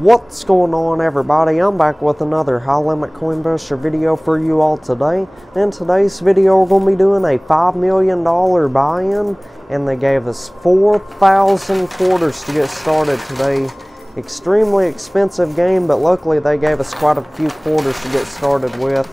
What's going on everybody? I'm back with another high limit coin pusher video for you all today. In today's video we're going to be doing a $5 million buy-in and they gave us 4,000 quarters to get started today. Extremely expensive game but luckily they gave us quite a few quarters to get started with.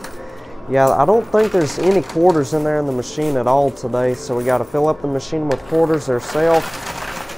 Yeah, I don't think there's any quarters in there in the machine at all today so we got to fill up the machine with quarters ourselves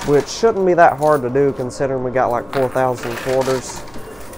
which shouldn't be that hard to do considering we got like 4,000 quarters.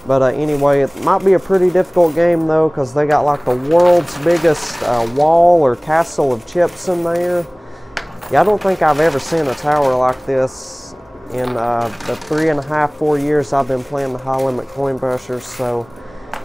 But uh, anyway, it might be a pretty difficult game though because they got like the world's biggest uh, wall or castle of chips in there. Yeah, I don't think I've ever seen a tower like this in uh, the three and a half, four years I've been playing the high limit coin pushers. So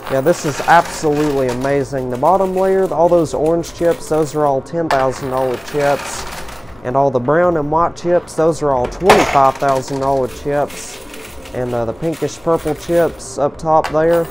yeah, this is absolutely amazing. The bottom layer, all those orange chips, those are all $10,000 chips. And all the brown and white chips, those are all $25,000 chips. And uh, the pinkish purple chips up top there,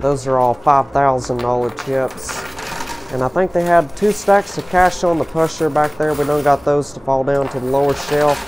those are all $5,000 chips. And I think they had two stacks of cash on the pusher back there. We don't got those to fall down to the lower shelf.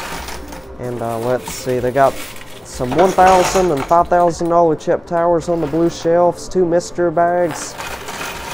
And uh, let's see, they got some $1,000 and $5,000 chip towers on the blue shelves, two mystery bags,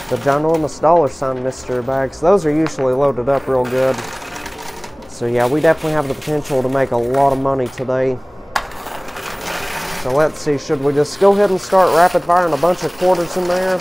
the ginormous dollar sign mystery bags. Those are usually loaded up real good. So yeah, we definitely have the potential to make a lot of money today. So let's see, should we just go ahead and start rapid firing a bunch of quarters in there?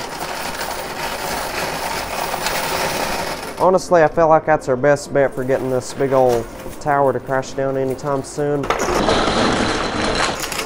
Honestly, I feel like that's our best bet for getting this big old tower to crash down anytime soon.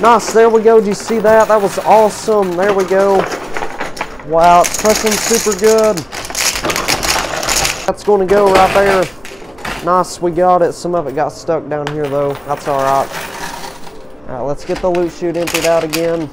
Nice, there we go. Do you see that? That was awesome. There we go. Wow, it's super good. That's going to go right there. Nice, we got it. Some of it got stuck down here, though. That's all right. All right, let's get the loot chute emptied out again.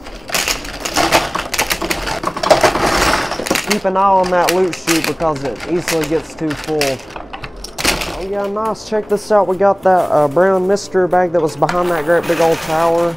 Keep an eye on that loot chute because it easily gets too full. Oh, yeah, nice. Check this out. We got that uh, brown mystery bag that was behind that great big old tower.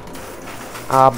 I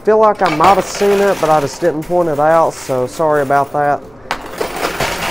feel like I might have seen it, but I just didn't point it out, so sorry about that.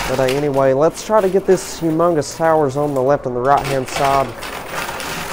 But uh, anyway, let's try to get this humongous towers on the left and the right hand side.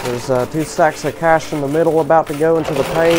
There's uh, two stacks of cash in the middle about to go into the pay.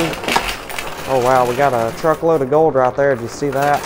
Oh wow, we got a truckload of gold right there. Did you see that?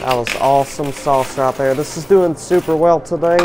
That was awesome sauce right there. This is doing super well today.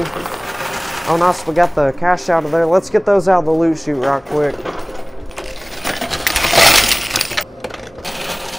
Oh nice, we got the cash out of there. Let's get those out of the loot chute right quick.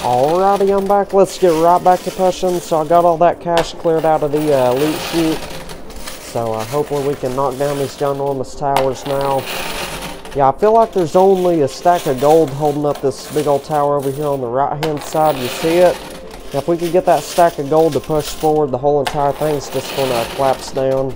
Alrighty, I'm back. Let's get right back to pushing. So I got all that cash cleared out of the uh, loot chute. So uh, hopefully we can knock down these ginormous towers now. Yeah, I feel like there's only a stack of gold holding up this big old tower over here on the right hand side. You see it? If we could get that stack of gold to push forward, the whole entire thing's just going to collapse down.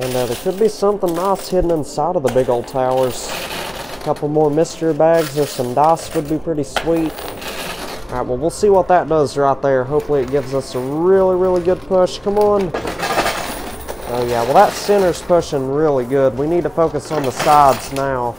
And uh, there could be something nice hidden inside of the big old towers. A couple more mystery bags or some dice would be pretty sweet. Alright, well, we'll see what that does right there. Hopefully it gives us a really, really good push. Come on. Oh, yeah. Well, that center's pushing really good. We need to focus on the sides now,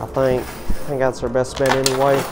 I think. I think that's our best bet anyway.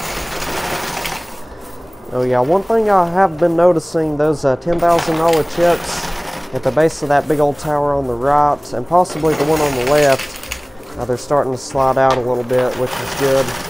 Oh, yeah. One thing I have been noticing, those uh, $10,000 chips at the base of that big old tower on the right, and possibly the one on the left, uh, they're starting to slide out a little bit, which is good.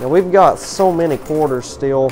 Now we've got so many quarters still.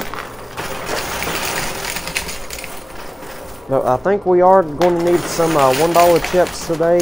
But I think we are going to need some uh, $1 chips today.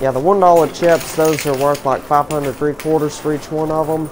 Yeah, the $1 chips, those are worth like 503 quarters for each one of them.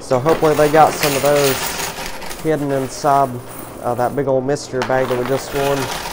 So hopefully they got some of those hidden inside uh, that big old mystery bag that we just won.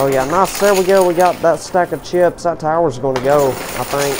Oh yeah, nice. There we go. We got that stack of chips. That tower's going to go, I think.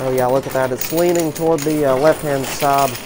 Oh yeah, look at that. It's leaning toward the uh, left-hand side.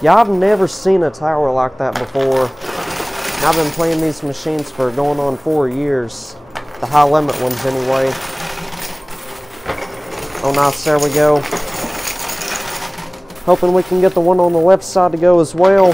Yeah, I've never seen a tower like that before. I've been playing these machines for going on four years. The high-limit ones, anyway. Oh, nice. There we go. Hoping we can get the one on the left side to go as well.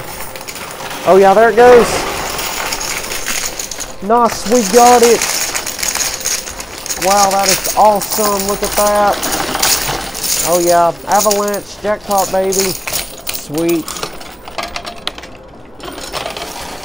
Oh yeah, there it goes. Nice, we got it. Wow, that is awesome. Look at that. Oh yeah, avalanche, jackpot baby. Sweet.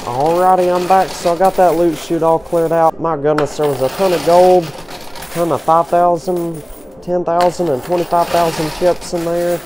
Alrighty, I'm back. So I got that loot chute all cleared out. My goodness, there was a ton of gold. a ton of 5,000, 10,000, and 25,000 chips in there.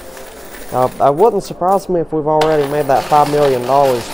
Uh, it wouldn't surprise me if we've already made that $5 million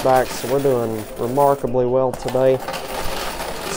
back, so we're doing remarkably well today.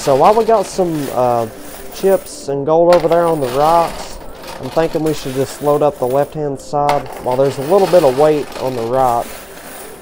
So while we got some uh, chips and gold over there on the rocks, I'm thinking we should just load up the left-hand side while there's a little bit of weight on the right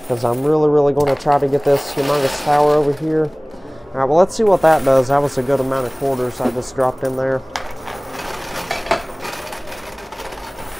because I'm really, really going to try to get this humongous tower over here. All right, well, let's see what that does. That was a good amount of quarters I just dropped in there.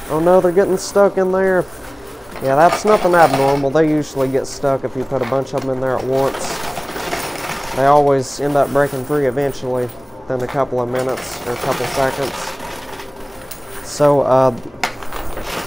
Oh no, they're getting stuck in there. Yeah, that's nothing abnormal. They usually get stuck if you put a bunch of them in there at once. They always end up breaking free eventually, within a couple of minutes or a couple seconds. So, uh,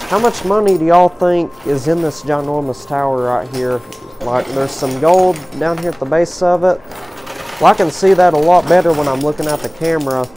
how much money do y'all think is in this ginormous tower right here? Like, there's some gold down here at the base of it. Well, I can see that a lot better when I'm looking at the camera.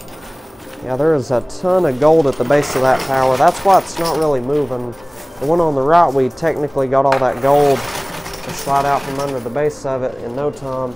Yeah, there is a ton of gold at the base of that tower. That's why it's not really moving. The one on the right, we technically got all that gold to slide out from under the base of it in no time.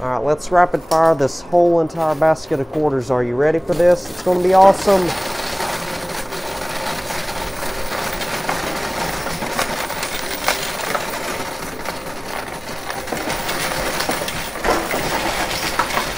All right, let's rapid fire this whole entire basket of quarters. Are you ready for this? It's going to be awesome.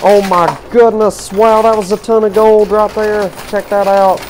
Oh my goodness, wow, that was a ton of gold right there. Check that out.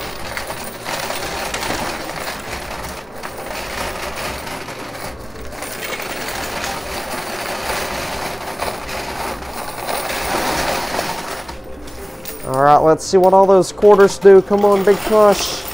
Alright, let's see what all those quarters do. Come on, big push.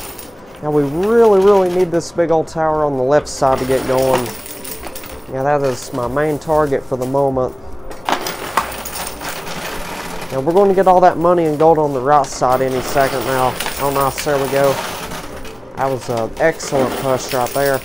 Now we really, really need this big old tower on the left side to get going. Yeah, that is my main target for the moment. Now we're going to get all that money and gold on the right side any second now. Oh nice, there we go. That was an excellent push right there.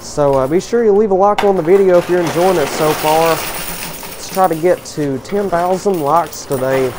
So uh, be sure you leave a like on the video if you're enjoying it so far. Let's try to get to 10,000 likes today.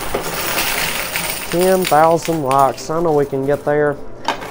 10,000 likes. I know we can get there.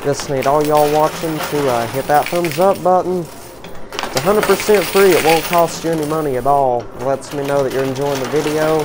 Just need all y'all watching to uh, hit that thumbs up button. It's 100% free. It won't cost you any money at all. It lets me know that you're enjoying the video.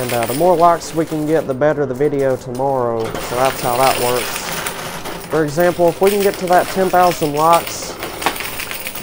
And uh, the more likes we can get, the better the video tomorrow. So that's how that works. For example, if we can get to that 10,000 likes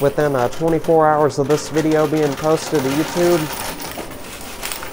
within uh, 24 hours of this video being posted to YouTube,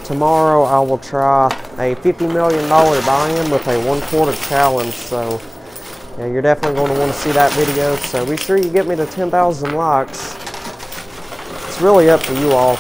tomorrow I will try a $50 million buy-in with a one quarter challenge. So yeah, you're definitely going to want to see that video. So be sure you get me to 10,000 likes. It's really up to you all.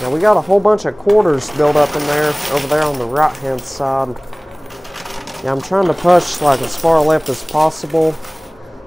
Now we got a whole bunch of quarters built up in there, over there on the right hand side. Yeah, I'm trying to push like as far left as possible.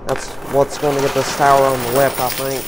That's what's going to get this tower on the left, I think.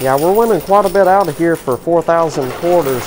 Yeah, we're winning quite a bit out of here for 4,000 quarters.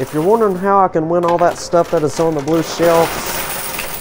If you're wondering how I can win all that stuff that is on the blue shelves,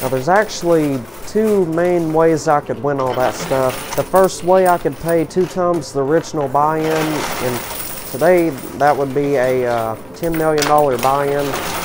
now there's actually two main ways I could win all that stuff. The first way I could pay two times the original buy-in, and today that would be a uh, $10 million buy-in.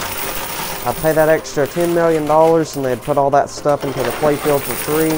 I'd pay that extra $10 million and they'd put all that stuff into the playfield for free.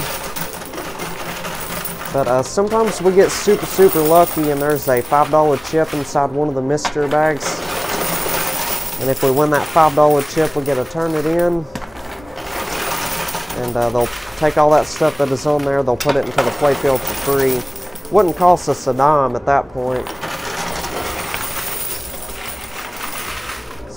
But uh, sometimes we get super, super lucky and there's a $5 chip inside one of the mystery bags. And if we win that $5 chip, we get to turn it in. And uh, they'll take all that stuff that is on there, they'll put it into the playfield for free. Wouldn't cost us a dime at that point.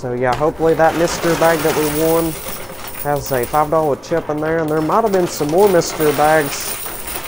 So yeah, hopefully that mystery bag that we won has a $5 chip in there. And there might have been some more mystery bags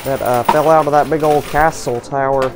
that uh, fell out of that big old castle tower.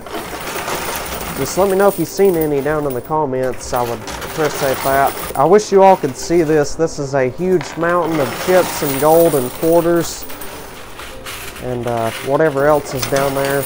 Just let me know if you've seen any down in the comments. I would appreciate that. I wish you all could see this. This is a huge mountain of chips and gold and quarters. And uh, whatever else is down there.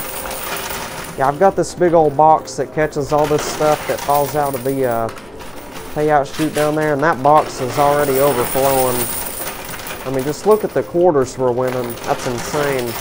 Yeah, I've got this big old box that catches all this stuff that falls out of the uh, payout chute down there, and that box is already overflowing. I mean, just look at the quarters we're winning. That's insane.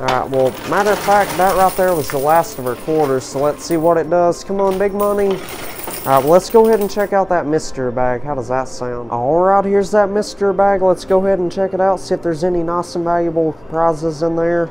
Alright, well, matter of fact, that right there was the last of our quarters, so let's see what it does. Come on, big money. Alright, well, let's go ahead and check out that mystery bag. How does that sound? Alright, here's that mystery bag. Let's go ahead and check it out, see if there's any nice and valuable prizes in there.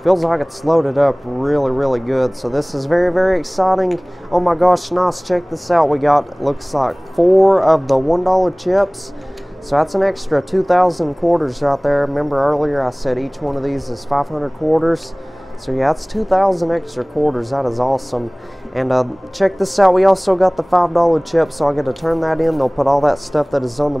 Feels like it's loaded up really, really good. So this is very, very exciting. Oh my gosh, nice. Check this out. We got, looks like four of the $1 chips. So that's an extra 2,000 quarters right there. Remember earlier I said each one of these is 500 quarters. So yeah, that's 2,000 extra quarters. That is awesome. And uh, check this out. We also got the $5 chip, so I get to turn that in. They'll put all that stuff that is on the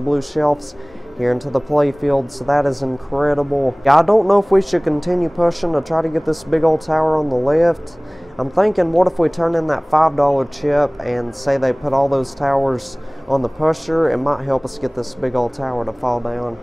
blue shelves here into the playfield, so that is incredible. Yeah, I don't know if we should continue pushing to try to get this big old tower on the left. I'm thinking, what if we turn in that $5 chip and say they put all those towers on the pusher? It might help us get this big old tower to fall down.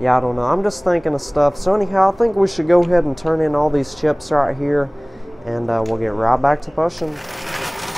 Yeah, I don't know. I'm just thinking of stuff. So anyhow, I think we should go ahead and turn in all these chips right here, and uh, we'll get right back to pushing.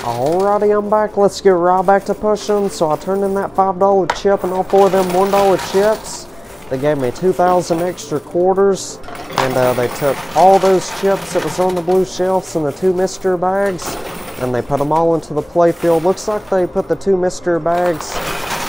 Alrighty, I'm back. Let's get right back to pushing. So I turned in that $5 chip and all four of them $1 chips. They gave me 2,000 extra quarters. And uh, they took all those chips that was on the blue shelves and the two mystery bags. And they put them all into the playfield. Looks like they put the two mystery bags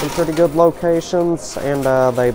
in pretty good locations. And uh, they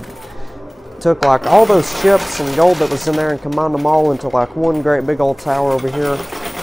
took like all those chips and gold that was in there and combined them all into like one great big old tower over here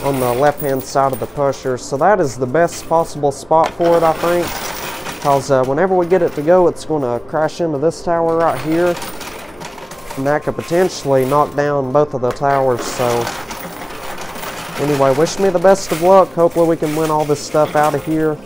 on the left hand side of the pusher. So that is the best possible spot for it, I think. Because uh, whenever we get it to go, it's going to crash into this tower right here. And that could potentially knock down both of the towers. So anyway, wish me the best of luck. Hopefully we can win all this stuff out of here.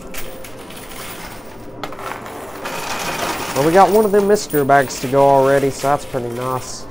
Well, we got one of them mystery bags to go already, so that's pretty nice.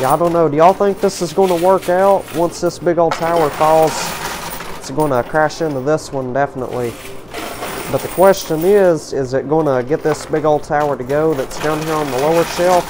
Yeah, I don't know. Do y'all think this is going to work out once this big old tower falls? It's going to crash into this one, definitely. But the question is, is it going to get this big old tower to go that's down here on the lower shelf?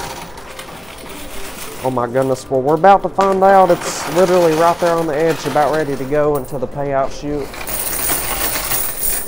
Oh my goodness, well we're about to find out. It's literally right there on the edge, about ready to go into the payout chute.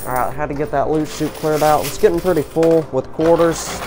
Alright, had to get that loot chute cleared out. It's getting pretty full with quarters.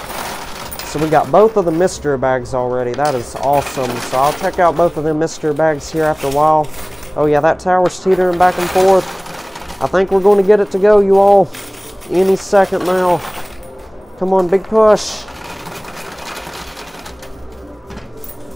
So we got both of the mystery bags already. That is awesome. So I'll check out both of the mystery bags here after a while. Oh yeah, that tower's teetering back and forth. I think we're going to get it to go, you all. Any second now. Come on, big push.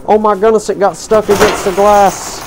Oh my goodness, it got stuck against the glass.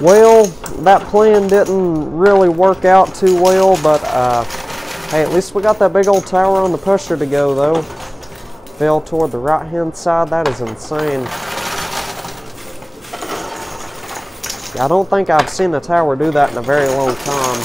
Well, that plan didn't really work out too well, but uh, Hey, at least we got that big old tower on the pusher to go, though. Fell toward the right-hand side. That is insane. I don't think I've seen a tower do that in a very long time.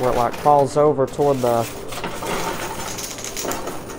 Where it, like, falls over toward the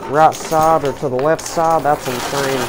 right side or to the left side. That's insane.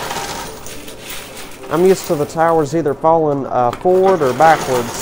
I'm used to the towers either falling uh, forward or backwards.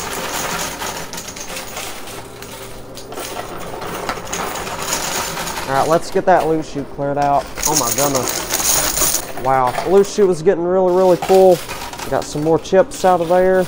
Alright, let's get that loot chute cleared out. Oh my goodness. Wow, loot chute was getting really, really full. Got some more chips out of there.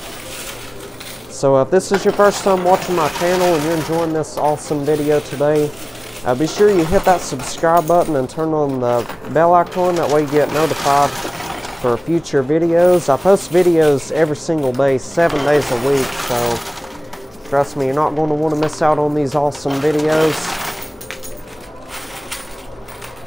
So if this is your first time watching my channel and you're enjoying this awesome video today, uh, be sure you hit that subscribe button and turn on the bell icon. That way you get notified for future videos. I post videos every single day, seven days a week. So trust me, you're not going to want to miss out on these awesome videos.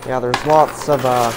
Yeah, there's lots of uh,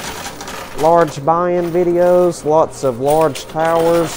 large buy-in videos, lots of large towers,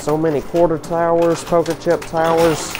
so many quarter towers, poker chip towers.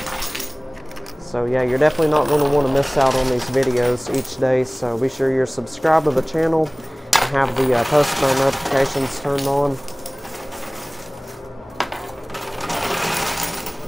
So yeah, you're definitely not going to want to miss out on these videos each day. So be sure you're subscribed to the channel and have the uh, post notifications turned on.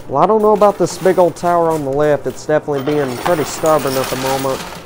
Well, I don't know about this big old tower on the left. It's definitely being pretty stubborn at the moment.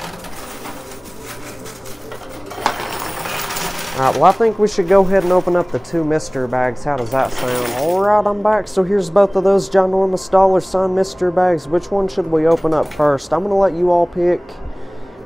Alright, well I think we should go ahead and open up the two mystery bags. How does that sound? Alright, I'm back. So here's both of those ginormous dollar sign mystery bags. Which one should we open up first? I'm going to let you all pick.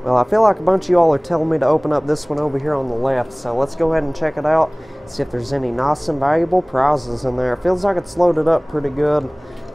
Well, I feel like a bunch of y'all are telling me to open up this one over here on the left. So let's go ahead and check it out. See if there's any nice and valuable prizes in there. It feels like it's loaded up pretty good.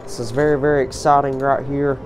This is very, very exciting right here.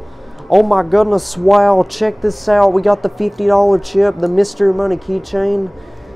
Oh my goodness, wow, check this out. We got the $50 chip, the mystery money keychain.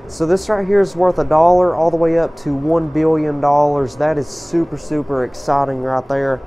So this right here is worth a dollar all the way up to $1 billion. That is super, super exciting right there.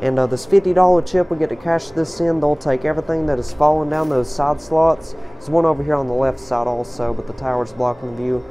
And uh, this $50 chip, we get to cash this in. They'll take everything that is falling down those side slots. There's one over here on the left side also, but the tower's blocking the view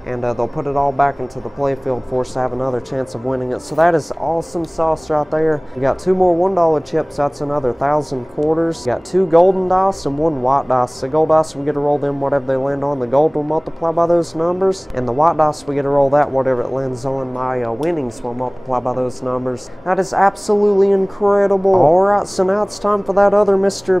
and uh, they'll put it all back into the playfield for us to have another chance of winning it. So that is awesome sauce right there. We got two more $1 chips. That's another thousand quarters. We got two golden dice and one white dice. The gold dice, we get to roll them whatever they land on. The gold will multiply by those numbers. And the white dice, we get to roll that whatever it lands on. My uh, winnings will multiply by those numbers. That is absolutely incredible. All right, so now it's time for that other mystery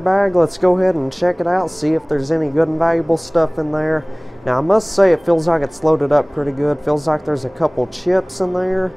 bag. Let's go ahead and check it out. See if there's any good and valuable stuff in there. Now I must say it feels like it's loaded up pretty good. Feels like there's a couple chips in there.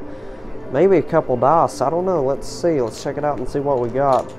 Maybe a couple dice. I don't know. Let's see. Let's check it out and see what we got.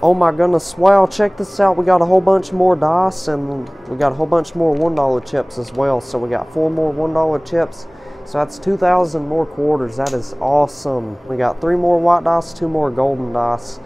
Oh my goodness. Wow, check this out. We got a whole bunch more dice and we got a whole bunch more $1 chips as well. So we got four more $1 chips. So that's 2,000 more quarters. That is awesome. We got three more white dice, two more golden dice.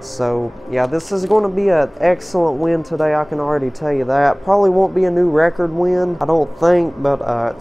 So, yeah, this is going to be an excellent win today. I can already tell you that. Probably won't be a new record win, I don't think, but uh,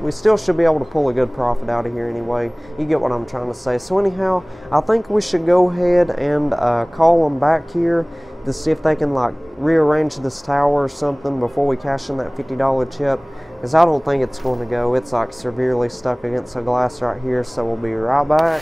we still should be able to pull a good profit out of here anyway. You get what I'm trying to say. So, anyhow, I think we should go ahead and uh, call them back here to see if they can, like, rearrange this tower or something before we cash in that $50 chip. Because I don't think it's going to go. It's, like, severely stuck against the glass right here. So, we'll be right back.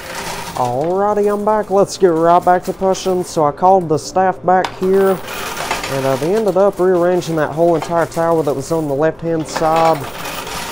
Alrighty, I'm back. Let's get right back to pushing. So I called the staff back here, and uh, they ended up rearranging that whole entire tower that was on the left-hand side.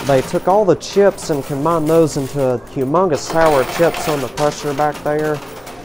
They took all the chips and combined those into a humongous tower of chips on the pusher back there.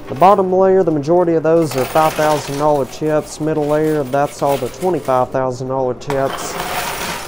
The bottom layer, the majority of those are $5,000 chips. Middle layer, that's all the $25,000 chips.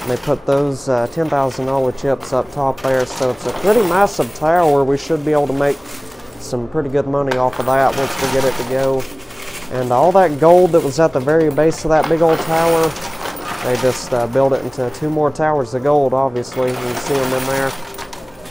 And they put those uh, $10,000 chips up top there, so it's a pretty massive tower. We should be able to make some pretty good money off of that once we get it to go. And all that gold that was at the very base of that big old tower, they just uh, built it into two more towers of gold, obviously. You can see them in there.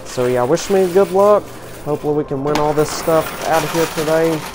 So yeah, wish me good luck. Hopefully we can win all this stuff out of here today.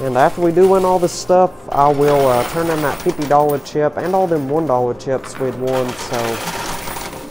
And after we do win all this stuff, I will uh, turn in that $50 chip and all them $1 chips we'd won. So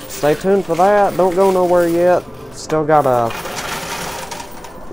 stay tuned for that. Don't go nowhere yet. Still got a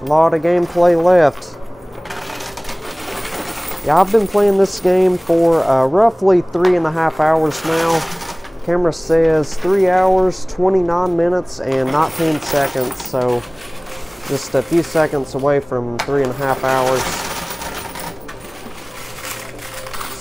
lot of gameplay left. Yeah, I've been playing this game for uh, roughly three and a half hours now. Camera says three hours, 29 minutes, and 19 seconds. So just a few seconds away from three and a half hours.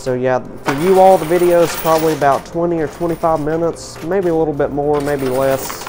So yeah, for you all, the video is probably about 20 or 25 minutes, maybe a little bit more, maybe less.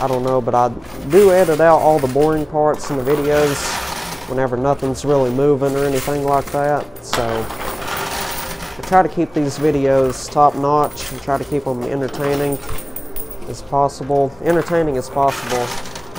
I don't know, but I do edit out all the boring parts in the videos whenever nothing's really moving or anything like that. So I try to keep these videos top notch and try to keep them entertaining as possible. Entertaining as possible.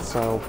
So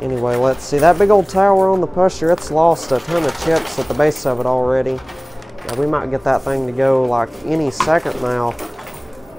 anyway, let's see. That big old tower on the pusher, it's lost a ton of chips at the base of it already. Yeah, we might get that thing to go like any second now.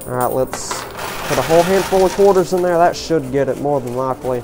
Alright, let's Put a whole handful of quarters in there. That should get it more than likely.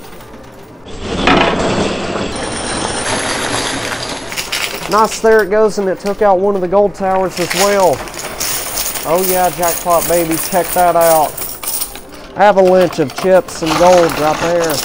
Nice, there it goes, and it took out one of the gold towers as well. Oh yeah, jackpot baby, check that out. Avalanche of chips and gold right there.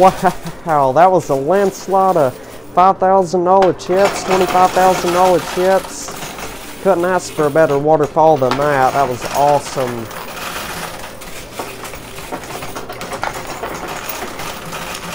Wow, that was a landslide of $5,000 chips, $25,000 chips. Couldn't ask for a better waterfall than that. That was awesome.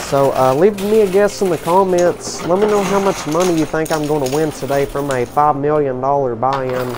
So uh, leave me a guess in the comments. Let me know how much money you think I'm going to win today from a $5 million buy-in.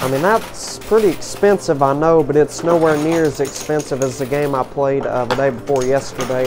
I mean, that's pretty expensive, I know, but it's nowhere near as expensive as the game I played uh, the day before yesterday.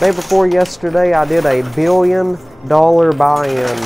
Day before yesterday, I did a billion dollar buy-in.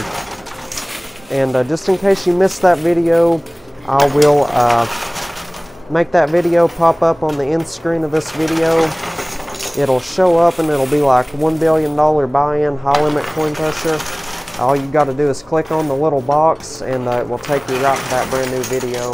And uh, just in case you missed that video, I will uh, make that video pop up on the end screen of this video. It'll show up and it'll be like $1 billion buy-in high limit coin pusher. All you got to do is click on the little box and uh, it will take you right to that brand new video.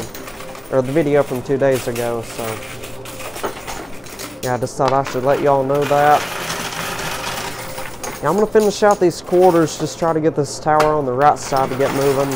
Or the video from two days ago. So yeah, I just thought I should let y'all know that. Now I'm going to finish out these quarters, just try to get this tower on the right side to get moving.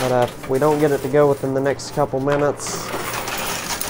But uh, if we don't get it to go within the next couple minutes,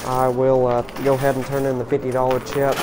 I will uh, go ahead and turn in the $50 chip.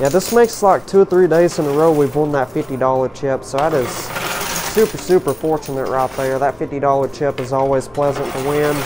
Yeah, this makes like two or three days in a row we've won that $50 chip, so that is super, super fortunate right there. That $50 chip is always pleasant to win,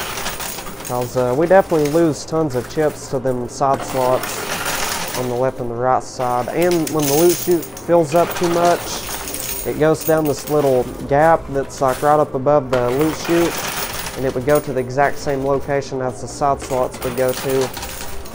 because uh, we definitely lose tons of chips to them side slots on the left and the right side. And when the loot chute fills up too much, it goes down this little gap that's like right up above the loot chute, and it would go to the exact same location as the side slots would go to.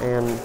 And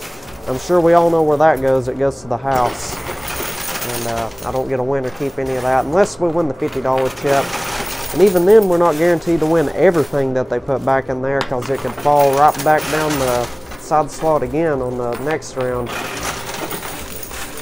I'm sure we all know where that goes. It goes to the house. And uh, I don't get a win or keep any of that unless we win the $50 chip. And even then, we're not guaranteed to win everything that they put back in there because it could fall right back down the side slot again on the next round.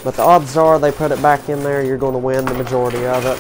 But the odds are they put it back in there, you're going to win the majority of it.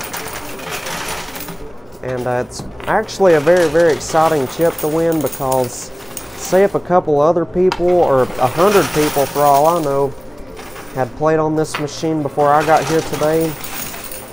And uh, it's actually a very, very exciting chip to win because say if a couple other people or a hundred people for all I know had played on this machine before I got here today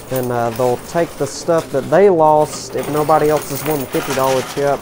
then uh, they'll take the stuff that they lost if nobody else has won the $50 chip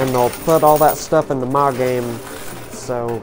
and they'll put all that stuff into my game so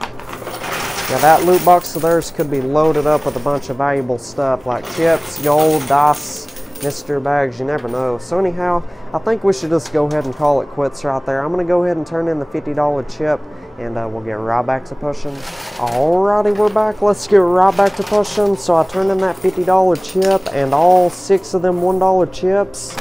yeah that loot box of theirs could be loaded up with a bunch of valuable stuff like chips gold dice mystery bags you never know so anyhow I think we should just go ahead and call it quits right there. I'm going to go ahead and turn in the $50 chip and uh, we'll get right back to pushing. Alrighty, we're back. Let's get right back to pushing. So I turned in that $50 chip and all six of them $1 chips.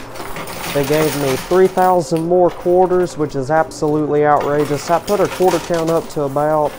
They gave me 3,000 more quarters, which is absolutely outrageous. I put our quarter count up to about,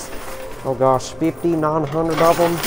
oh gosh, 5,900 of them.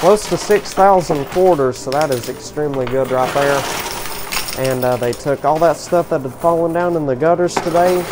Close to 6,000 quarters, so that is extremely good right there. And uh, they took all that stuff that had fallen down in the gutters today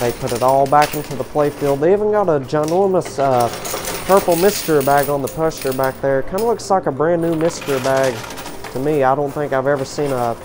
they put it all back into the playfield. They even got a ginormous uh, purple mystery bag on the pusher back there. Kind of looks like a brand new mystery bag to me. I don't think I've ever seen a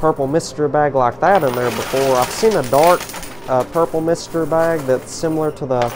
purple mystery bag like that in there before. I've seen a dark uh, purple mystery bag that's similar to the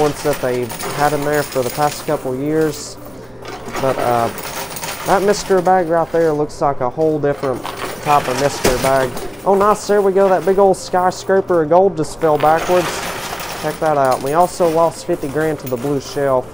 ones that they've had in there for the past couple years but uh, that mystery bag right there looks like a whole different type of mystery bag. Oh, nice. There we go. That big old skyscraper of gold just fell backwards. Check that out. We also lost 50 grand to the blue shelf.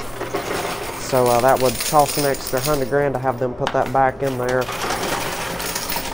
So uh, that would cost an extra 100 grand to have them put that back in there.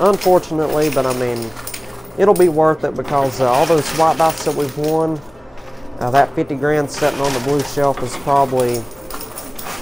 Unfortunately, but I mean, it'll be worth it because uh, all those white dice that we've won, uh, that 50 grand sitting on the blue shelf is probably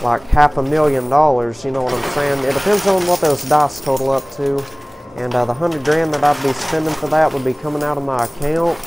like half a million dollars, you know what I'm saying? It depends on what those dice total up to. And uh, the 100 grand that I'd be spending for that would be coming out of my account,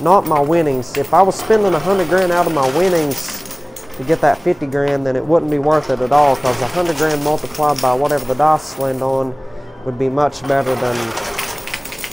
not my winnings. If I was spending 100 grand out of my winnings to get that 50 grand, then it wouldn't be worth it at all because 100 grand multiplied by whatever the dice land on would be much better than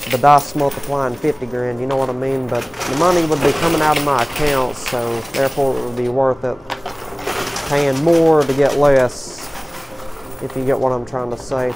the dice multiplying 50 grand, you know what I mean? But the money would be coming out of my account, so therefore it would be worth it paying more to get less, if you get what I'm trying to say.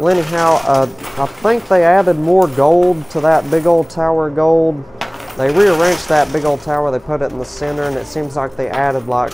Well, anyhow, uh, I think they added more gold to that big old tower gold. They rearranged that big old tower, they put it in the center, and it seems like they added like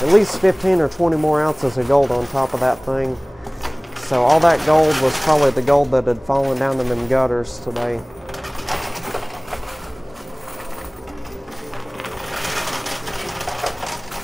at least 15 or 20 more ounces of gold on top of that thing. So all that gold was probably the gold that had fallen down in them gutters today.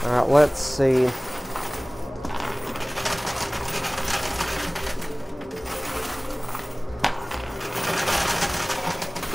Alright, let's see.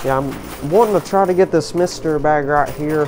Yeah, I'm wanting to try to get this mystery bag right here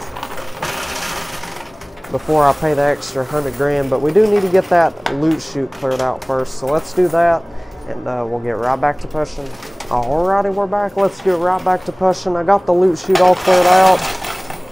before I pay the extra 100 grand, but we do need to get that loot chute cleared out first. So let's do that, and uh, we'll get right back to pushing. Alrighty, we're back. Let's get right back to pushing. I got the loot chute all cleared out.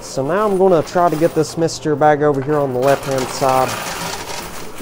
So now I'm going to try to get this mystery bag over here on the left-hand side.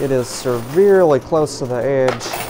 It is severely close to the edge.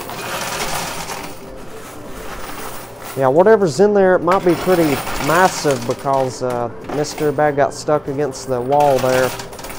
yeah, whatever's in there, it might be pretty massive because uh, mystery bag got stuck against the wall there,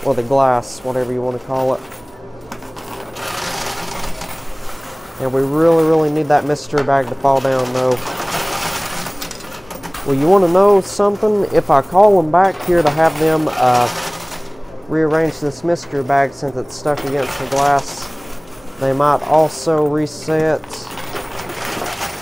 or the glass, whatever you want to call it. And we really, really need that mystery bag to fall down, though. Well, you want to know something? If I call them back here to have them uh, rearrange this mystery bag since it's stuck against the glass, they might also reset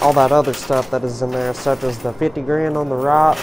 all that other stuff that is in there, such as the 50 grand on the right,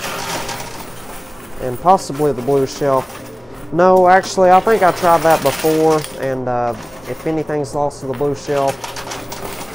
and possibly the blue shelf. No, actually, I think I tried that before, and uh, if anything's lost to the blue shelf,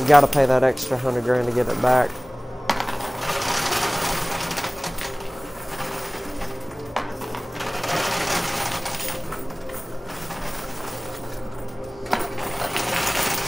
you got to pay that extra hundred grand to get it back.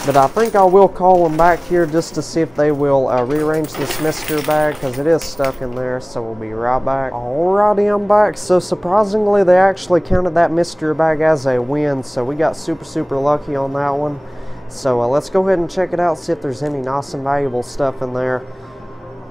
But I think I will call them back here just to see if they will uh, rearrange this mystery bag because it is stuck in there. So we'll be right back. Alrighty, I'm back. So surprisingly, they actually counted that mystery bag as a win. So we got super, super lucky on that one. So uh, let's go ahead and check it out, see if there's any nice and valuable stuff in there.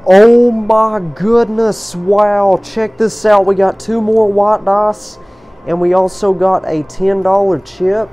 Oh my goodness, wow, check this out. We got two more white dice, and we also got a $10 chip.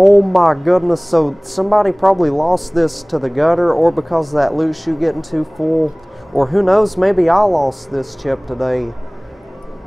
Oh my goodness, so somebody probably lost this to the gutter or because that loot chute getting too full. Or who knows, maybe I lost this chip today.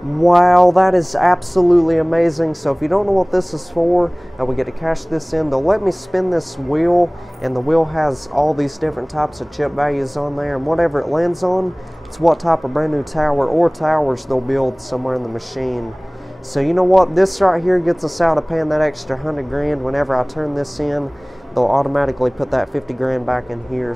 Wow, that is absolutely amazing. So if you don't know what this is for, uh, we get to cash this in. They'll let me spin this wheel, and the wheel has all these different types of chip values on there. And whatever it lands on, it's what type of brand new tower or towers they'll build somewhere in the machine. So you know what? This right here gets us out of paying that extra 100 grand. Whenever I turn this in, they'll automatically put that 50 grand back in here.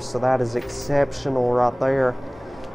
So that is exceptional right there.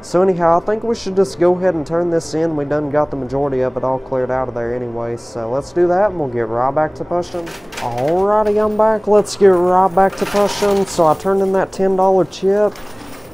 So anyhow, I think we should just go ahead and turn this in. We done got the majority of it all cleared out of there anyway. So let's do that and we'll get right back to pushing. Alrighty, I'm back. Let's get right back to pushing. So I turned in that $10 chip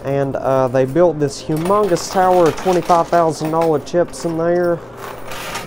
and uh, they built this humongous tower of $25,000 chips in there.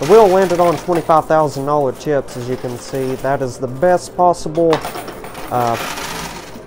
The wheel landed on $25,000 chips, as you can see. That is the best possible uh,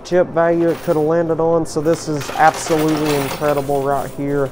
chip value it could have landed on, so this is absolutely incredible right here.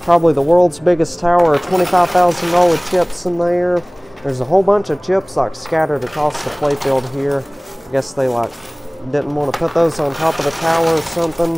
Probably the world's biggest tower, $25,000 chips in there. There's a whole bunch of chips like scattered across the playfield here. I guess they like didn't want to put those on top of the tower or something.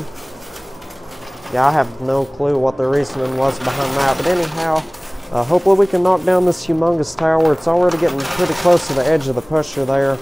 Yeah, I have no clue what the reasoning was behind that, but anyhow, uh, hopefully we can knock down this humongous tower. It's already getting pretty close to the edge of the pusher there.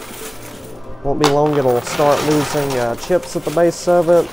Won't be long it'll start losing uh, chips at the base of it.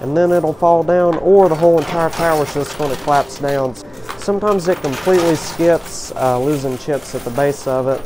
And then it'll fall down or the whole entire tower is just going to collapse down. Sometimes it completely skips uh, losing chips at the base of it.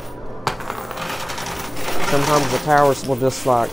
Sometimes the towers will just like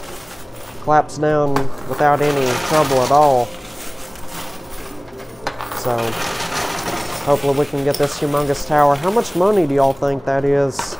collapse down without any trouble at all. So Hopefully we can get this humongous tower. How much money do y'all think that is?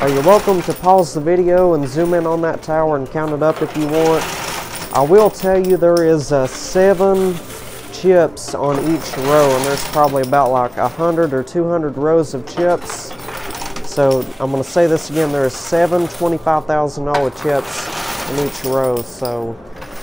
Are you welcome to pause the video and zoom in on that tower and count it up if you want. I will tell you there is uh, seven chips on each row and there's probably about like a hundred or 200 rows of chips. So I'm going to say this again, there is seven $25,000 chips in each row. So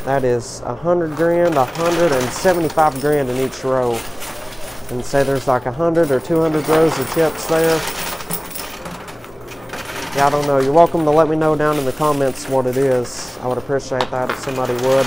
that is a hundred grand, a hundred and 75 grand in each row and say there's like a 100 or 200 rows of chips there. Yeah, I don't know. You're welcome to let me know down in the comments what it is. I would appreciate that if somebody would.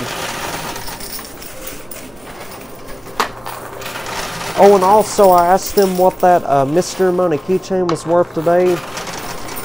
Oh, and also I asked them what that uh, Mr. Money keychain was worth today.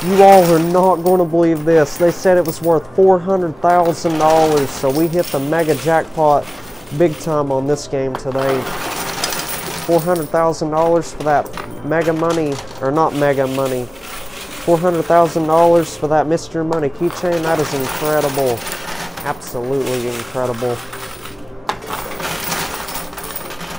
You all are not going to believe this. They said it was worth $400,000, so we hit the mega jackpot big time on this game today. $400,000 for that mega money, or not mega money, $400,000 for that Mr. Money keychain. That is incredible. Absolutely incredible.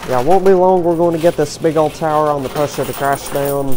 Yeah, won't be long. We're going to get this big old tower on the pusher to crash down.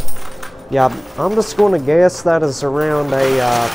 Yeah, I'm just going to guess that is around a uh,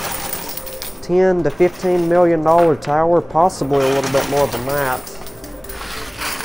10 to 15 million dollar tower, possibly a little bit more than that.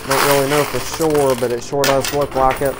Don't really know for sure, but it sure does look like it.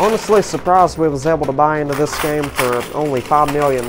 Honestly surprised we was able to buy into this game for only $5 million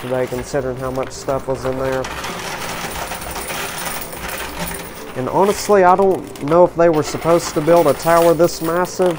today, considering how much stuff was in there. And honestly, I don't know if they were supposed to build a tower this massive,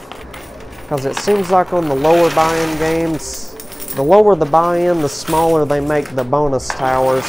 because it seems like on the lower buy-in games, the lower the buy-in, the smaller they make the bonus towers.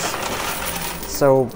So,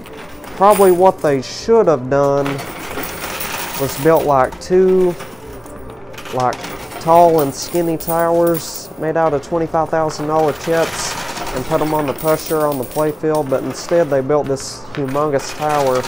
probably what they should have done was built like two like tall and skinny towers made out of $25,000 chips and put them on the pusher on the playfield, but instead they built this humongous tower.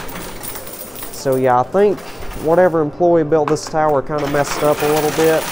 So yeah, I think whatever employee built this tower kind of messed up a little bit.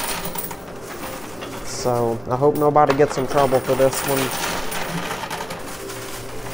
So I hope nobody gets in trouble for this one.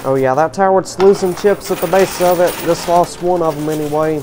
Oh yeah, that tower's losing chips at the base of it. Just lost one of them anyway.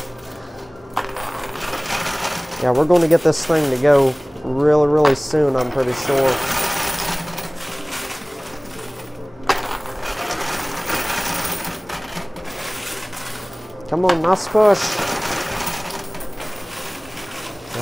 Yeah, we're going to get this thing to go really, really soon, I'm pretty sure. Come on, nice push.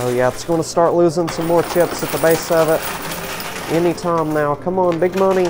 Oh yeah, it's going to start losing some more chips at the base of it. Anytime now. Come on, big money.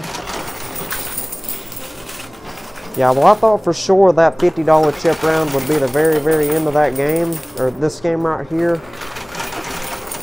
Yeah, well I thought for sure that $50 chip round would be the very, very end of that game, or this game right here.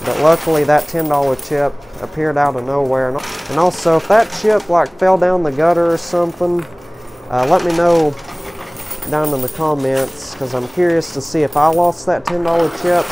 But luckily that $10 chip appeared out of nowhere. And also, if that chip like fell down the gutter or something, uh, let me know down in the comments because I'm curious to see if I lost that $10 chip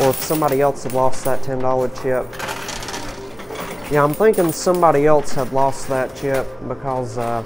or if somebody else had lost that $10 chip. Yeah, I'm thinking somebody else had lost that chip because uh,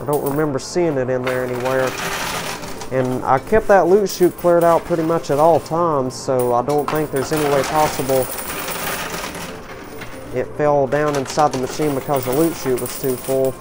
I don't remember seeing it in there anywhere. And I kept that loot chute cleared out pretty much at all times, so I don't think there's any way possible it fell down inside the machine because the loot chute was too full.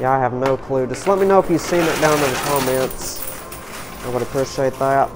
Yeah, I have no clue. Just let me know if you've seen it down in the comments. I would appreciate that.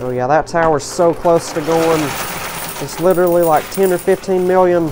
Oh yeah, that tower's so close to going. It's literally like 10 or 15 million.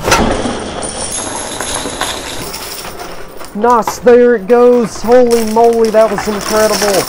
Nice, there it goes. Holy moly, that was incredible.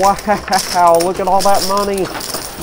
Wow, look at all that money.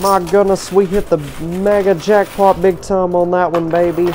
My goodness, we hit the mega jackpot big time on that one, baby.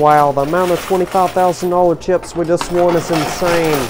Wow, the amount of $25,000 chips we just won is insane.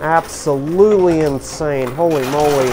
Absolutely insane. Holy moly.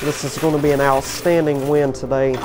This is going to be an outstanding win today.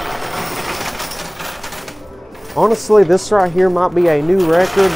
Honestly, this right here might be a new record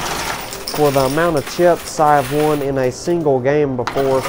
for the amount of chips I've won in a single game before.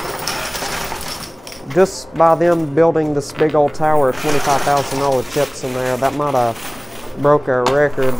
Just by them building this big old tower of $25,000 chips in there, that might have broke our record.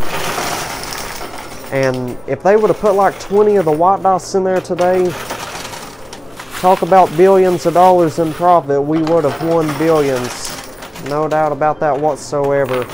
And if they would have put like 20 of the white dice in there today, talk about billions of dollars in profit, we would have won billions. No doubt about that whatsoever.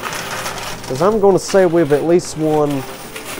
Because I'm going to say we've at least won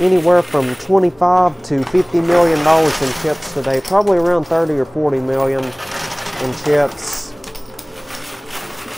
anywhere from 25 to 50 million dollars in chips today. Probably around 30 or 40 million in chips.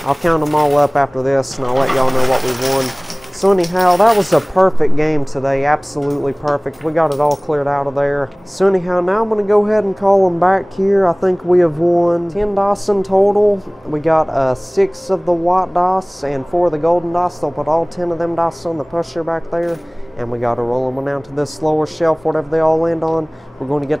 I'll count them all up after this and I'll let y'all know what we won. So anyhow, that was a perfect game today. Absolutely perfect. We got it all cleared out of there. So anyhow, now I'm going to go ahead and call them back here. I think we have won 10 dice in total. We got uh, 6 of the white dice and 4 of the golden dice. They'll put all 10 of them dice on the pusher back there. And we got to roll them down to this lower shelf, whatever they all land on. We're going to get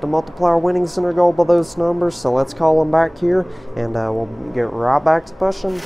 the multiplier winnings in our goal by those numbers. So let's call them back here and uh, we'll get right back to pushing.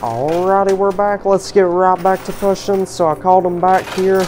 Alrighty, we're back. Let's get right back to pushing. So I called them back here.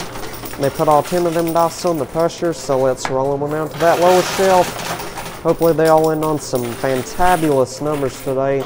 They put all 10 of them dice on the pusher, so let's roll them down to that lower shelf. Hopefully they all end on some fantabulous numbers today.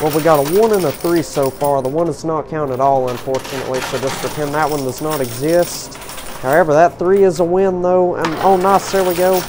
Well, we got a 1 and a 3 so far. The 1 is not counted at all, unfortunately, so just pretend that one does not exist. However, that 3 is a win, though. And Oh, nice. There we go.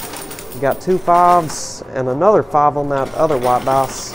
We got two fives and another 5 on that other white dice.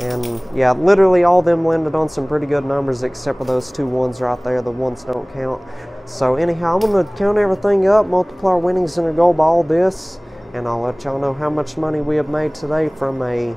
And yeah, literally all them landed on some pretty good numbers except for those two ones right there. The ones don't count. So anyhow, I'm going to count everything up, multiply our winnings and a goal by all this, and I'll let y'all know how much money we have made today from a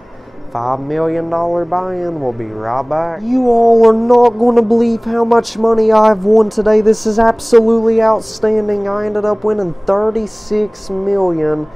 $5 million buy-in. We'll be right back. You all are not going to believe how much money I've won today. This is absolutely outstanding. I ended up winning $36 million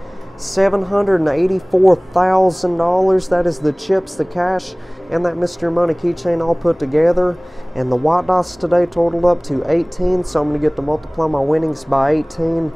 $784,000. That is the chips, the cash, and that Mr. Money keychain all put together. And the white dice today totaled up to 18, so I'm going to get to multiply my winnings by 18.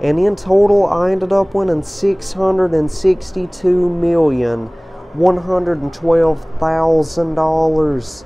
And in total, I ended up winning $662,112,000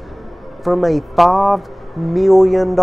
from a $5 million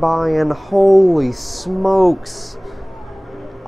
buy-in. Holy smokes.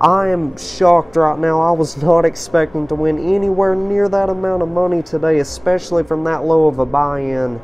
I am shocked right now. I was not expecting to win anywhere near that amount of money today, especially from that low of a buy-in.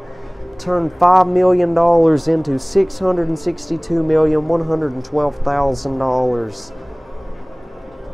Turned $5 million into $662,112,000.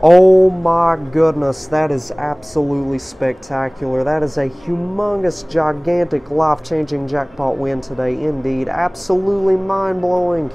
Oh my goodness, that is absolutely spectacular. That is a humongous, gigantic, life-changing jackpot win today indeed. Absolutely mind-blowing.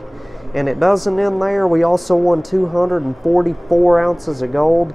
And it doesn't end there. We also won 244 ounces of gold.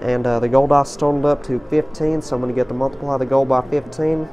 And uh, the gold I totaled up to 15, so I'm going to get to multiply the gold by 15.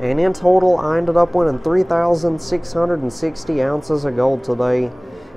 And in total, I ended up winning 3,660 ounces of gold today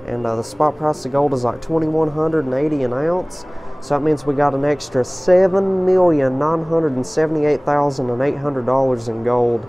and uh, the spot price of gold is like 2180 an ounce so that means we got an extra $7,978,800 in gold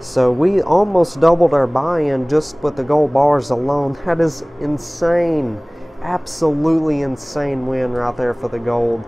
so we almost doubled our buy-in just with the gold bars alone that is insane absolutely insane win right there for the gold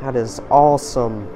that is awesome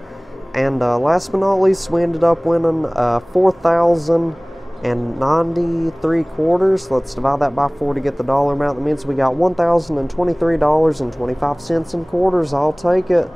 and uh, last but not least we ended up winning uh, 4,000 and 93 quarters. Let's divide that by 4 to get the dollar amount. That means we got $1,023.25 in quarters. I'll take it.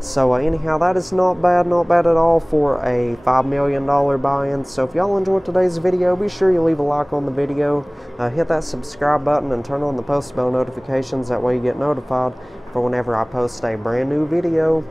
So uh, anyhow, that is not bad, not bad at all for a $5 million buy-in. So if y'all enjoyed today's video, be sure you leave a like on the video, uh, hit that subscribe button, and turn on the post bell notifications. That way you get notified for whenever I post a brand new video.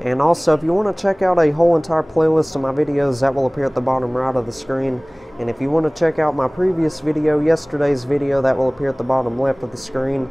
And also, if you want to check out a whole entire playlist of my videos, that will appear at the bottom right of the screen. And if you want to check out my previous video, yesterday's video, that will appear at the bottom left of the screen.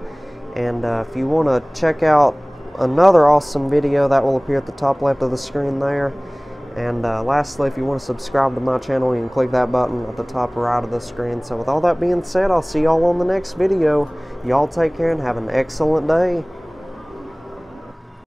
And uh, if you want to check out another awesome video, that will appear at the top left of the screen there. And uh, lastly, if you want to subscribe to my channel, you can click that button at the top right of the screen. So with all that being said, I'll see y'all on the next video. Y'all take care and have an excellent day.